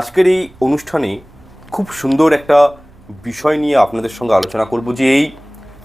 আজকের এই অনুষ্ঠানে খুব সুন্দর একটা বিষয় নিয়ে আপনাদের সঙ্গে আলোচনা করব যে এই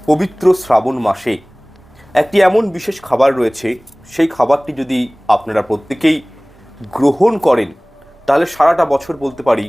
পবিত্র শ্রাবণ মাসে একটি এমন বিশেষ খাবার রয়েছে, সেই খাবারটি যদি আপনারা প্রত্যেকেই গ্রহণ করেন, তাহলে সারাটা বছর বলতে পারি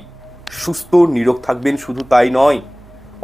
সুস্থ, নিরোগ থাকবেন, শুধু তাই নয়,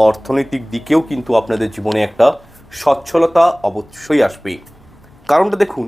অর্থনৈতিক দিকেও কিন্তু আপনাদের জীবনে একটা সচ্ছলতা অবশ্যই আসবে। কারণটা দেখুন,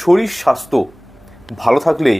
শরীর স্বাস্থ্য ভালো থাকলে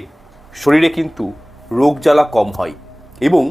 শরীরে কিন্তু রোগ জ্বালা কম হয় এবং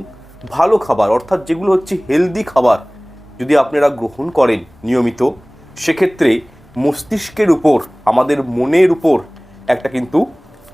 ভালো খাবার, অর্থাৎ যেগুলো হচ্ছে হেলদি খাবার যদি আপনারা গ্রহণ করেন নিয়মিত, সেক্ষেত্রে মস্তিষ্কের উপর, আমাদের মনের উপর একটা কিন্তু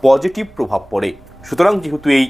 পজিটিভ প্রভাব পড়ে। সুতরাং যেহেতু এই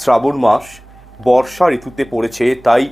শ্রাবণ মাস বর্ষা ঋতুতে পড়েছে, তাই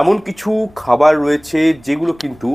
এমন কিছু খাবার রয়েছে যেগুলো কিন্তু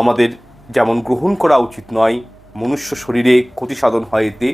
আমাদের যেমন গ্রহণ করা উচিত নয়, মনুষ্য শরীরে ক্ষতি সাধন হয় এতে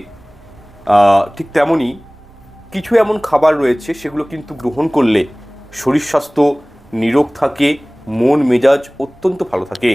ঠিক তেমনই কিছু এমন খাবার রয়েছে সেগুলো কিন্তু গ্রহণ করলে শরীর স্বাস্থ্য নিরোগ থাকে, মন মেজাজ অত্যন্ত ভালো থাকে।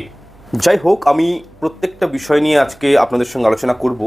যাই হোক, আমি প্রত্যেকটা বিষয় নিয়ে আজকে আপনাদের সঙ্গে আলোচনা করব।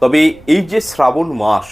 তবে এই যে শ্রাবণ মাস,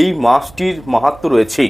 এই মাসটির মাহাত্ম রয়েছে।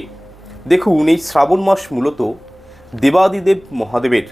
দেখুন, এই শ্রাবণ মাস মূলত দেবাদিদেব মহাদেবের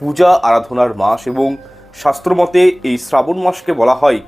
পূজা আরাধনার মাস এবং শাস্ত্রমতে এই শ্রাবণ মাসকে বলা হয়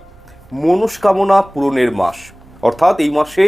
মনস্কামনা পূরণের মাস। অর্থাৎ এই মাসে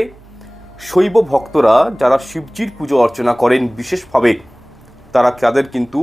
শৈব ভক্তরা যারা শিবজির পুজো অর্চনা করেন বিশেষভাবে, তারা তাদের কিন্তু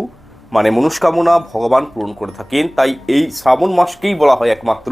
মানে মনস্কামনা ভগবান পূরণ করে থাকেন। তাই এই শ্রাবণ মাসকেই বলা হয় একমাত্র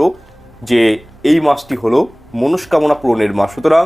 যে এই মাসটি হলো মনস্কামনা পূরণের মাস। সুতরাং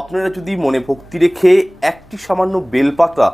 আপনারা যদি মনে ভক্তি রেখে একটি সামান্য বেলপাতা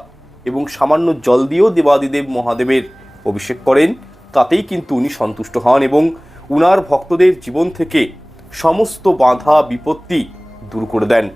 এবং সামান্য জল দিয়েও দেবাদিদেব মহাদেবের অভিষেক করেন, তাতেই কিন্তু উনি সন্তুষ্ট হন এবং উনার ভক্তদের জীবন থেকে সমস্ত বাধা বিপত্তি দূর করে দেন।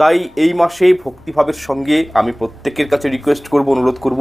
তাই এই মাসে ভক্তিভাবের সঙ্গে আমি প্রত্যেকের কাছে রিকোয়েস্ট করব, অনুরোধ করব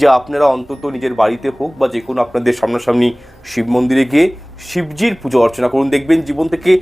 যে আপনারা অন্তত নিজের বাড়িতে হোক বা যে কোনো আপনাদের সামনাসামনি শিব মন্দিরে গিয়ে শিবজির পুজো অর্চনা করুন। দেখবেন জীবন থেকে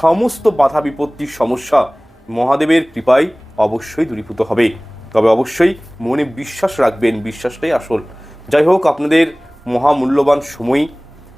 সমস্ত বাধা বিপত্তির সমস্যা মহাদেবের কৃপায় অবশ্যই দূরীভূত হবে। তবে অবশ্যই মনে বিশ্বাস রাখবেন, বিশ্বাসটাই আসল। যাই হোক, আপনাদের মহামূল্যবান সময়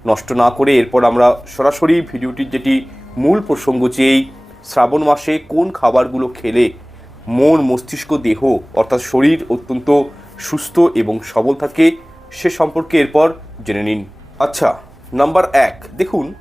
নষ্ট না করে এরপর আমরা সরাসরি ভিডিওটির যেটি মূল প্রসঙ্গ এই শ্রাবণ মাসে কোন খাবারগুলো খেলে মন, মস্তিষ্ক, দেহ, অর্থাৎ শরীর অত্যন্ত সুস্থ এবং সবল থাকে, সে সম্পর্কে এরপর জেনে নিন। আচ্ছা নাম্বার এক, দেখুন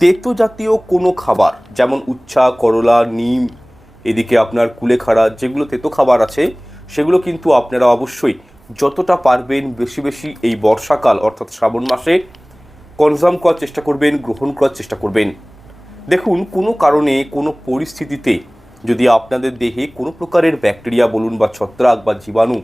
তেতো জাতীয় কোনো খাবার, যেমন উচ্ছা, করলা, নিম, এদিকে আপনার কুলেখাড়া, যেগুলো তেতো খাবার আছে, সেগুলো কিন্তু আপনারা অবশ্যই যতটা পারবেন বেশি বেশি এই বর্ষাকাল, অর্থাৎ শ্রাবণ মাসে কনজাম করার চেষ্টা করবেন, গ্রহণ করার চেষ্টা করবেন। দেখুন, কোনো কারণে, কোনো পরিস্থিতিতে যদি আপনাদের দেহে কোনো প্রকারের ব্যাকটেরিয়া বলুন বা ছত্রাক বা জীবাণু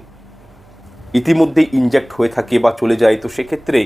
ইতিমধ্যে ইনজেক্ট হয়ে থাকে বা চলে যায়, তো সেক্ষেত্রে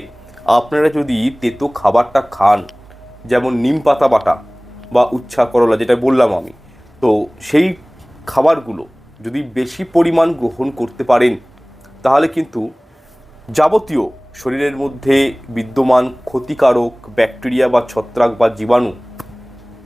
আপনারা যদি তেতো খাবারটা খান, যেমন নিম পাতা বাটা বা উচ্ছা করলা, যেটা বললাম আমি, তো সেই খাবারগুলো যদি বেশি পরিমাণ গ্রহণ করতে পারেন, তাহলে কিন্তু যাবতীয় শরীরের মধ্যে বিদ্যমান ক্ষতিকারক ব্যাকটেরিয়া বা ছত্রাক বা জীবাণু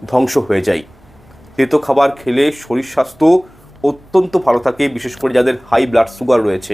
ধ্বংস হয়ে যায়। তেতো খাবার খেলে শরীর স্বাস্থ্য অত্যন্ত ভালো থাকে, বিশেষ করে যাদের হাই ব্লাড সুগার রয়েছে,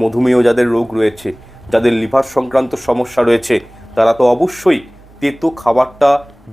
মধুমেহ যাদের রোগ রয়েছে, যাদের লিভার সংক্রান্ত সমস্যা রয়েছে, তারা তো অবশ্যই তেতো খাবারটা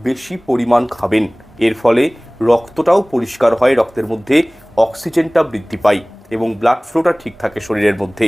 বেশি পরিমাণ খাবেন। এর ফলে রক্তটাও পরিষ্কার হয়, রক্তের মধ্যে অক্সিজেনটা বৃদ্ধি পায় এবং ব্লাড ফ্লোটা ঠিক থাকে শরীরের মধ্যে।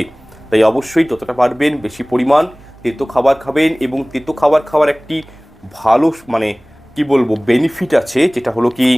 তাই অবশ্যই যতটা পারবেন বেশি পরিমাণ তেতো খাবার খাবেন এবং তেতো খাবার খাওয়ার একটি ভালো মানে কি বলব বেনিফিট আছে, যেটা হলো কি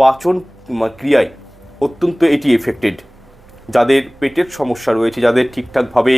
পাচন ক্রিয়ায় অত্যন্ত এটি এফেক্টেড যাদের পেটের সমস্যা রয়েছে, যাদের ঠিকঠাকভাবে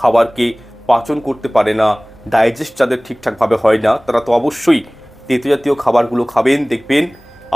খাবারকে পাচন করতে পারে না ডাইজেস্ট যাদের ঠিকঠাকভাবে হয় না, তারা তো অবশ্যই তেতো জাতীয় খাবারগুলো খাবেন, দেখবেন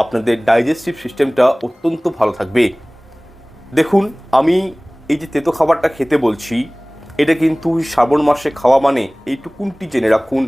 আপনাদের ডাইজেস্টিভ সিস্টেমটা অত্যন্ত ভালো থাকবে। দেখুন, আমি এই যে তেতো খাবারটা খেতে বলছি, এটা কিন্তু শ্রাবণ মাসে খাওয়া মানে এইটুকুনটি জেনে রাখুন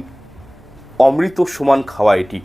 অমৃত সমান খাওয়া এটি।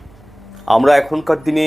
আমরা এখনকার দিনে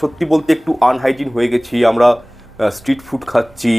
সত্যি বলতে একটু আনহাইজিন হয়ে গেছি। আমরা স্ট্রিট ফুড খাচ্ছি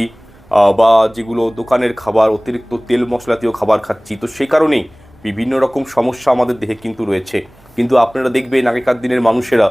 বা যেগুলো দোকানের খাবার, অতিরিক্ত তেল মশলাতীয় খাবার খাচ্ছি। তো সেই কারণেই বিভিন্ন রকম সমস্যা আমাদের দেহে কিন্তু রয়েছে। কিন্তু আপনারা দেখবেন, আগেকার দিনের মানুষেরা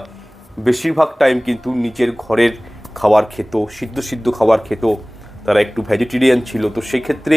বেশিরভাগ টাইম কিন্তু নিজের ঘরের খাবার খেত, সিদ্ধ সিদ্ধ খাবার খেত। তারা একটু ভেজিটেরিয়ান ছিল। তো সেই ক্ষেত্রে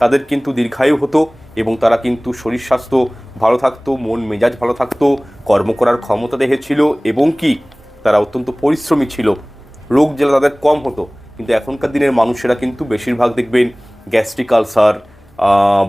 তাদের কিন্তু দীর্ঘায়ু হতো এবং তারা কিন্তু শরীর স্বাস্থ্য ভালো থাকতো, মন মেজাজ ভালো থাকতো, কর্ম করার ক্ষমতা দেহে ছিল এবং কি, তারা অত্যন্ত পরিশ্রমী ছিল। রোগ জ্বালা তাদের কম হতো, কিন্তু এখনকার দিনের মানুষেরা কিন্তু বেশিরভাগ দেখবেন গ্যাস্ট্রিক আলসার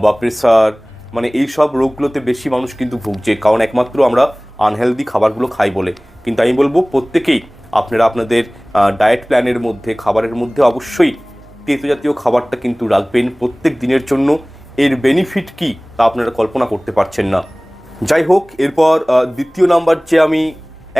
বা প্রেসার মানে এই সব রোগগুলোতে বেশি মানুষ কিন্তু ভুগছে, কারণ একমাত্র আমরা আনহেলদি খাবারগুলো খাই বলে। কিন্তু আমি বলব, প্রত্যেকেই আপনারা আপনাদের ডায়েট প্ল্যানের মধ্যে, খাবারের মধ্যে অবশ্যই তেতো জাতীয় খাবারটা কিন্তু রাখবেন প্রত্যেক দিনের জন্য। এর বেনিফিট কি তা আপনারা কল্পনা করতে পারছেন না। যাই হোক, এরপর দ্বিতীয় নাম্বার যে আমি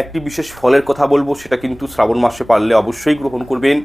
একটি বিশেষ ফলের কথা বলব, সেটা কিন্তু শ্রাবণ মাসে পারলে অবশ্যই গ্রহণ করবেন।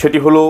সেটি হলো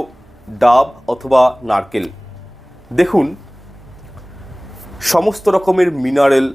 ডাব অথবা নারকেল। দেখুন, সমস্ত রকমের মিনারেল,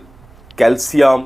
ক্যালসিয়াম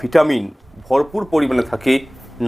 ভিটামিন ভরপুর পরিমাণে থাকে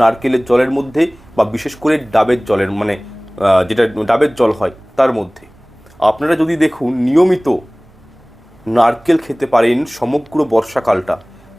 নারকেলের জলের মধ্যে বা বিশেষ করে ডাবের জলের মানে যেটা ডাবের জল হয়, তার মধ্যে। আপনারা যদি দেখুন, নিয়মিত নারকেল খেতে পারেন সমগ্র বর্ষাকালটা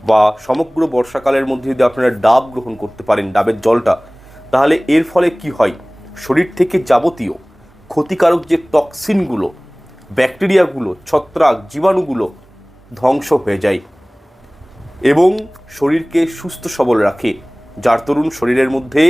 বা সমগ্র বর্ষাকালের মধ্যে যদি আপনারা ডাব গ্রহণ করতে পারেন, ডাবের জলটা, তাহলে এর ফলে কি হয়? শরীর থেকে যাবতীয় ক্ষতিকারক যে টক্সিনগুলো, ব্যাকটেরিয়াগুলো, ছত্রাক, জীবাণুগুলো ধ্বংস হয়ে যায় এবং শরীরকে সুস্থ সবল রাখে। যার তরুণ শরীরের মধ্যে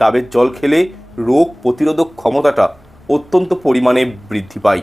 ডাবের জল খেলে রোগ প্রতিরোধক ক্ষমতাটা অত্যন্ত পরিমাণে বৃদ্ধি পায়।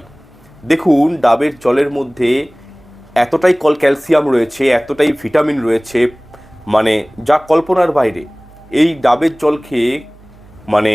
দেখুন, ডাবের জলের মধ্যে এতটাই কল ক্যালসিয়াম রয়েছে, এতটাই ভিটামিন রয়েছে মানে যা কল্পনার বাইরে। এই ডাবের জল খেয়ে মানে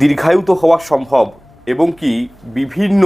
দীর্ঘায়ু তো হওয়া সম্ভব এবং কি বিভিন্ন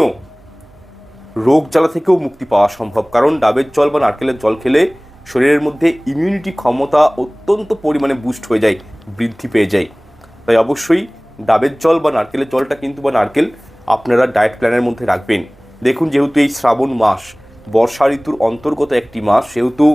রোগ জ্বালা থেকেও মুক্তি পাওয়া সম্ভব। কারণ ডাবের জল বা নারকেলের জল খেলে শরীরের মধ্যে ইমিউনিটি ক্ষমতা অত্যন্ত পরিমাণে বুস্ট হয়ে যায়, বৃদ্ধি পেয়ে যায়। তাই অবশ্যই ডাবের জল বা নারকেলের জলটা কিন্তু বা নারকেল আপনারা ডায়েট প্ল্যানের মধ্যে রাখবেন। দেখুন, যেহেতু এই শ্রাবণ মাস, বর্ষা ঋতুর অন্তর্গত একটি মাস, সেহেতু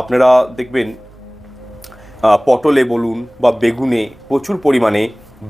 আপনারা দেখবেন পটলে বলুন বা বেগুনে প্রচুর পরিমাণে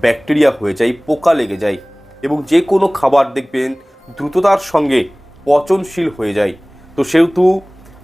ব্যাকটেরিয়া হয়ে যায়, পোকা লেগে যায় এবং যে কোনো খাবার দেখবেন দ্রুততার সঙ্গে পচনশীল হয়ে যায়। তো সেহেতু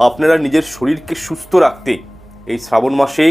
আপনারা নিজের শরীরকে সুস্থ রাখতে এই শ্রাবণ মাসে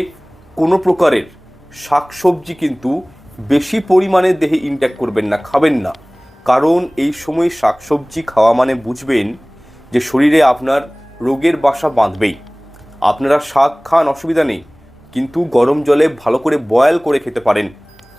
কোনো প্রকারের শাকসবজি কিন্তু বেশি পরিমাণে দেহে ইনট্যাক্ট করবেন না, খাবেন না। কারণ এই সময় শাকসবজি খাওয়া মানে বুঝবেন যে শরীরে আপনার রোগের বাসা বাঁধবেই। আপনারা শাক খান, অসুবিধা নেই। কিন্তু গরম জলে ভালো করে বয়েল করে খেতে পারেন।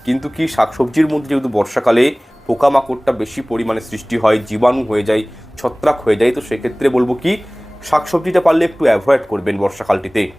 কিন্তু কি শাকসবজির মধ্যে যেহেতু বর্ষাকালে পোকামাকড়টা বেশি পরিমাণে সৃষ্টি হয়, জীবাণু হয়ে যায়, ছত্রাক হয়ে যায়, তো সেক্ষেত্রে বলব কি, শাকসবজিটা পারলে একটু অ্যাভয়েড করবেন বর্ষাকালটিতে।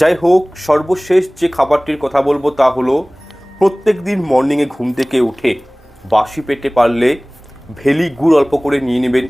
যাই হোক, সর্বশেষ যে খাবারটির কথা বলব তা হলো, প্রত্যেক দিন মর্নিংয়ে ঘুম থেকে উঠে বাসি পেটে পারলে ভেলি গুড় অল্প করে নিয়ে নেবেন,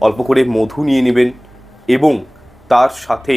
অল্প করে মধু নিয়ে নেবেন এবং তার সাথে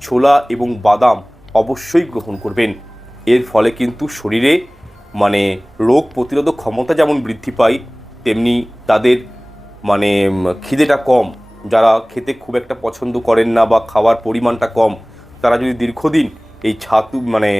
ছোলা এবং বাদাম অবশ্যই গ্রহণ করবেন। এর ফলে কিন্তু শরীরে মানে রোগ প্রতিরোধক ক্ষমতা যেমন বৃদ্ধি পায়, তেমনি তাদের মানে খিদেটা কম। যারা খেতে খুব একটা পছন্দ করেন না বা খাওয়ার পরিমাণটা কম তারা যদি দীর্ঘদিন এই ছাতু মানে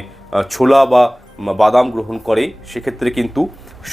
ছোলা বা বাদাম গ্রহণ করে, সেক্ষেত্রে কিন্তু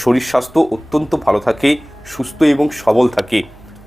শরীর স্বাস্থ্য অত্যন্ত ভালো থাকে, সুস্থ এবং সবল থাকে।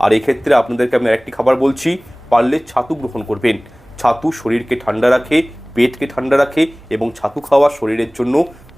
আর এক্ষেত্রে আপনাদেরকে আমি আরেকটি খাবার বলছি, পারলে ছাতু গ্রহণ করবেন। ছাতু শরীরকে ঠান্ডা রাখে, পেটকে ঠান্ডা রাখে এবং ছাতু খাওয়া শরীরের জন্য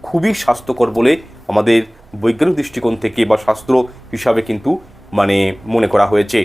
খুবই স্বাস্থ্যকর বলে আমাদের বৈজ্ঞানিক দৃষ্টিকোণ থেকে বা শাস্ত্র হিসাবে কিন্তু মানে মনে করা হয়েছে।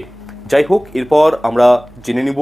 যাই হোক, এরপর আমরা জেনে নিব,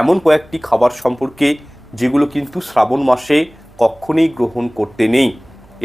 এমন কয়েকটি খাবার সম্পর্কে যেগুলো কিন্তু শ্রাবণ মাসে কখনোই গ্রহণ করতে নেই।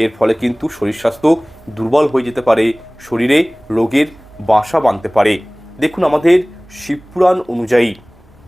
এর ফলে কিন্তু শরীর স্বাস্থ্য দুর্বল হয়ে যেতে পারে, শরীরে রোগের বাসা বাঁধতে পারে। দেখুন, আমাদের শিবপুরাণ অনুযায়ী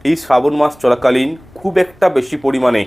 এই শ্রাবণ মাস চলাকালীন খুব একটা বেশি পরিমাণে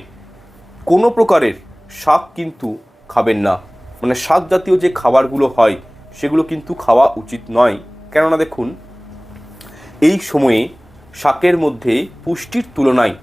কোনো প্রকারের শাক কিন্তু খাবেন না। মানে শাক জাতীয় যে খাবারগুলো হয়, সেগুলো কিন্তু খাওয়া উচিত নয়। কেননা দেখুন, এই সময়ে শাকের মধ্যে পুষ্টির তুলনায়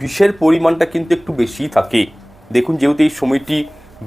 বিষের পরিমাণটা কিন্তু একটু বেশিই থাকে। দেখুন, যেহেতু এই সময়টি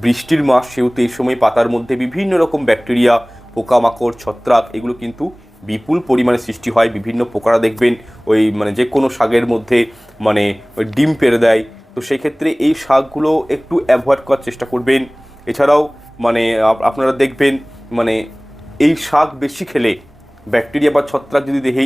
বৃষ্টির মাস, সেহেতু এই সময় পাতার মধ্যে বিভিন্ন রকম ব্যাকটেরিয়া, পোকামাকড়, ছত্রাক, এগুলো কিন্তু বিপুল পরিমাণে সৃষ্টি হয়। বিভিন্ন পোকারা দেখবেন ওই মানে যে কোনো শাকের মধ্যে মানে ওই ডিম পেরে দেয়। তো সেই ক্ষেত্রে এই শাকগুলো একটু অ্যাভয়েড করার চেষ্টা করবেন। এছাড়াও মানে আপনারা দেখবেন মানে এই শাক বেশি খেলে ব্যাকটেরিয়া বা ছত্রাক যদি দেহে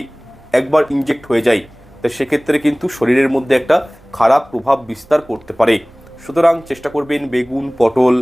একবার ইনজেক্ট হয়ে যায় তো সেক্ষেত্রে কিন্তু শরীরের মধ্যে একটা খারাপ প্রভাব বিস্তার করতে পারে। সুতরাং চেষ্টা করবেন বেগুন, পটল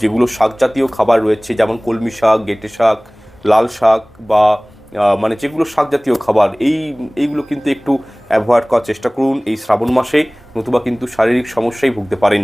যেগুলো শাক জাতীয় খাবার রয়েছে, যেমন কলমি শাক, গেটে শাক, লাল শাক বা মানে যেগুলো শাক জাতীয় খাবার, এই, এইগুলো কিন্তু একটু অ্যাভয়েড করার চেষ্টা করুন। এই শ্রাবণ মাসে নতুবা কিন্তু শারীরিক সমস্যায় ভুগতে পারেন।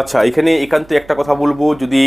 আচ্ছা এখানে একান্ত একটা কথা বলব, যদি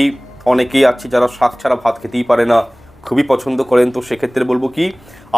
অনেকেই আছে যারা শাক ছাড়া ভাত খেতেই পারে না, খুবই পছন্দ করেন, তো সেক্ষেত্রে বলব কি,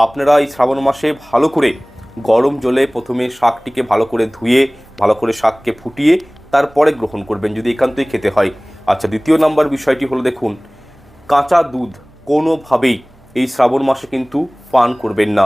আপনারা এই শ্রাবণ মাসে ভালো করে গরম জলে প্রথমে শাকটিকে ভালো করে ধুয়ে, ভালো করে শাককে ফুটিয়ে তারপরে গ্রহণ করবেন যদি একান্তই খেতে হয়। আচ্ছা দ্বিতীয় নাম্বার বিষয়টি হলো দেখুন, কাঁচা দুধ কোনোভাবেই এই শ্রাবণ মাসে কিন্তু পান করবেন না।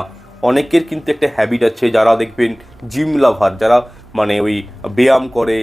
অনেকের কিন্তু একটা হ্যাবিট আছে, যারা দেখবেন জিম লাভার যারা মানে ওই ব্যায়াম করে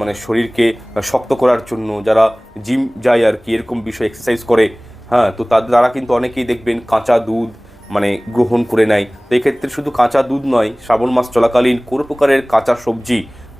মানে শরীরকে শক্ত করার জন্য, যারা জিম যায় আর কি, এরকম বিষয় এক্সারসাইজ করে হ্যাঁ তো দ্বারা কিন্তু অনেকেই দেখবেন কাঁচা দুধ মানে গ্রহণ করে নেয় তো এক্ষেত্রে শুধু কাঁচা দুধ নয়, শ্রাবণ মাস চলাকালীন কোনো প্রকারের কাঁচা সবজি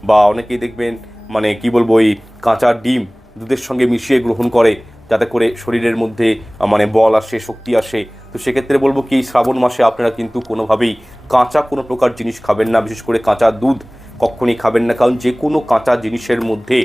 বা অনেকেই দেখবেন মানে কি বলব এই কাঁচা ডিম দুধের সঙ্গে মিশিয়ে গ্রহণ করে, যাতে করে শরীরের মধ্যে মানে বল আসে, শক্তি আসে। তো সেক্ষেত্রে বলব কি, শ্রাবণ মাসে আপনারা কিন্তু কোনোভাবেই কাঁচা কোনো প্রকার জিনিস খাবেন না, বিশেষ করে কাঁচা দুধ কখনই খাবেন না। কারণ যে কোনো কাঁচা জিনিসের মধ্যে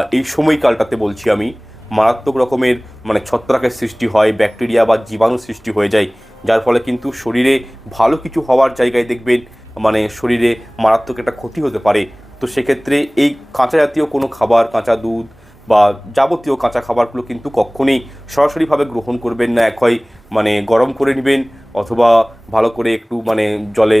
এই সময়কালটাতে বলছি আমি, মারাত্মক রকমের মানে ছত্রাকের সৃষ্টি হয়, ব্যাকটেরিয়া বা জীবাণু সৃষ্টি হয়ে যায়। যার ফলে কিন্তু শরীরে ভালো কিছু হওয়ার জায়গায় দেখবেন মানে শরীরে মারাত্মক একটা ক্ষতি হতে পারে। তো সেক্ষেত্রে এই কাঁচা জাতীয় কোনো খাবার, কাঁচা দুধ বা যাবতীয় কাঁচা খাবারগুলো কিন্তু কখনোই সরাসরিভাবে গ্রহণ করবেন না। এক হয় মানে গরম করে নেবেন অথবা ভালো করে একটু মানে জলে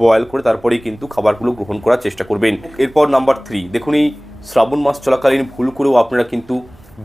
বয়েল করে তারপরেই কিন্তু খাবারগুলো গ্রহণ করার চেষ্টা করবেন। এরপর নাম্বার থ্রি দেখুন এই শ্রাবণ মাস চলাকালীন ভুল করেও আপনারা কিন্তু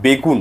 বেগুন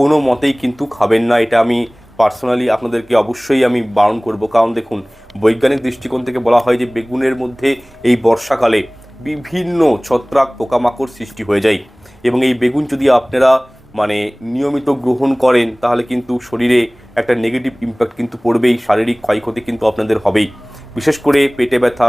কোনো মতেই কিন্তু খাবেন না। এটা আমি পার্সোনালি আপনাদেরকে অবশ্যই আমি বারণ করব। কারণ দেখুন, বৈজ্ঞানিক দৃষ্টিকোণ থেকে বলা হয় যে বেগুনের মধ্যে এই বর্ষাকালে বিভিন্ন ছত্রাক পোকামাকড় সৃষ্টি হয়ে যায়। এবং এই বেগুন যদি আপনারা মানে নিয়মিত গ্রহণ করেন, তাহলে কিন্তু শরীরে একটা নেগেটিভ ইম্প্যাক্ট কিন্তু পড়বেই, শারীরিক ক্ষয়ক্ষতি কিন্তু আপনাদের হবেই। বিশেষ করে পেটে ব্যথা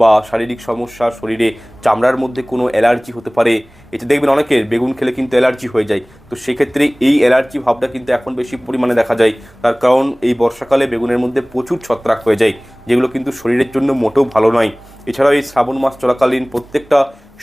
বা শারীরিক সমস্যা, শরীরে চামড়ার মধ্যে কোনো অ্যালার্জি হতে পারে। এতে দেখবেন অনেকের বেগুন খেলে কিন্তু অ্যালার্জি হয়ে যায়। তো সেক্ষেত্রে এই অ্যালার্জি ভাবটা কিন্তু এখন বেশি পরিমাণে দেখা যায়। তার কারণ এই বর্ষাকালে বেগুনের মধ্যে প্রচুর ছত্রাক হয়ে যায়, যেগুলো কিন্তু শরীরের জন্য মোটেও ভালো নয়। এছাড়াও এই শ্রাবণ মাস চলাকালীন প্রত্যেকটা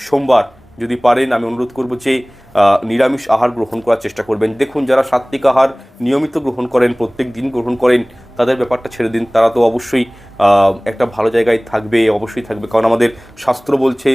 সোমবার যদি পারেন, আমি অনুরোধ করব যে নিরামিষ আহার গ্রহণ করার চেষ্টা করবেন। দেখুন, যারা সাত্বিক আহার নিয়মিত গ্রহণ করেন, প্রত্যেক দিন গ্রহণ করেন, তাদের ব্যাপারটা ছেড়ে দিন। তারা তো অবশ্যই একটা ভালো জায়গায় থাকবে, অবশ্যই থাকবে। কারণ আমাদের শাস্ত্র বলছে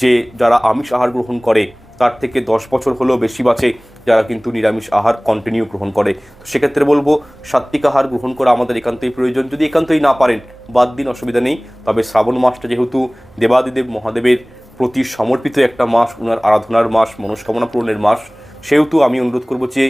যে, যারা আমিষ আহার গ্রহণ করে, তার থেকে দশ বছর হলেও বেশি বাঁচে যারা কিন্তু নিরামিষ আহার কন্টিনিউ গ্রহণ করে। তো সেক্ষেত্রে বলব সাত্বিক আহার গ্রহণ করা আমাদের একান্তই প্রয়োজন। যদি একান্তই না পারেন, বাদ দিন, অসুবিধা নেই। তবে শ্রাবণ মাসটা যেহেতু দেবাদিদেব মহাদেবের প্রতি সমর্পিত একটা মাস ওনার আরাধনার মাস, মনস্কামনা পূরণের মাস, সেহেতু আমি অনুরোধ করব যে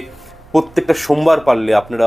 প্রত্যেকটা সোমবার পারলে আপনারা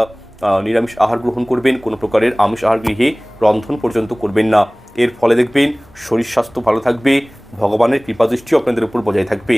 নিরামিষ আহার গ্রহণ করবেন, কোনো প্রকারের আমিষ আহার গৃহে রন্ধন পর্যন্ত করবেন না। এর ফলে দেখবেন শরীর স্বাস্থ্য ভালো থাকবে, ভগবানের কৃপাদৃষ্টিও আপনাদের উপর বজায় থাকবে।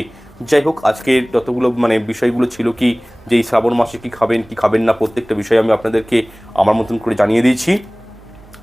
যাই হোক আজকের যতগুলো মানে বিষয়গুলো ছিল কি, যে এই শ্রাবণ মাসে কি খাবেন কি খাবেন না, প্রত্যেকটা বিষয় আমি আপনাদেরকে আমার মতন করে জানিয়ে দিয়েছি।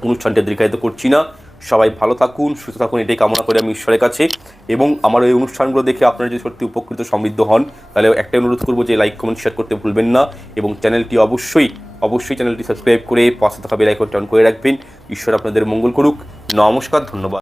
অনুষ্ঠানটা দীর্ঘায়িত করছি না। সবাই ভালো থাকুন, সুস্থ থাকুন, এটাই কামনা করি আমি ঈশ্বরের কাছে। এবং আমার এই অনুষ্ঠানগুলো দেখে আপনারা যদি সত্যি উপকৃত, সমৃদ্ধ হন, তাহলে একটাই অনুরোধ করব যে লাইক কমেন্ট শেয়ার করতে ভুলবেন না। এবং চ্যানেলটি অবশ্যই অবশ্যই চ্যানেলটি সাবস্ক্রাইব করে পাশে থাকা বেলাইকনটি অন করে রাখবেন। ঈশ্বর আপনাদের মঙ্গল করুক। নমস্কার, ধন্যবাদ।